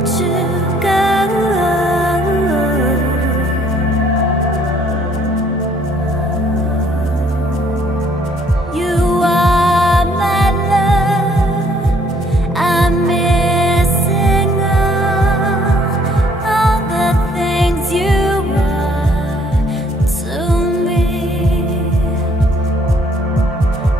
只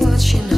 watching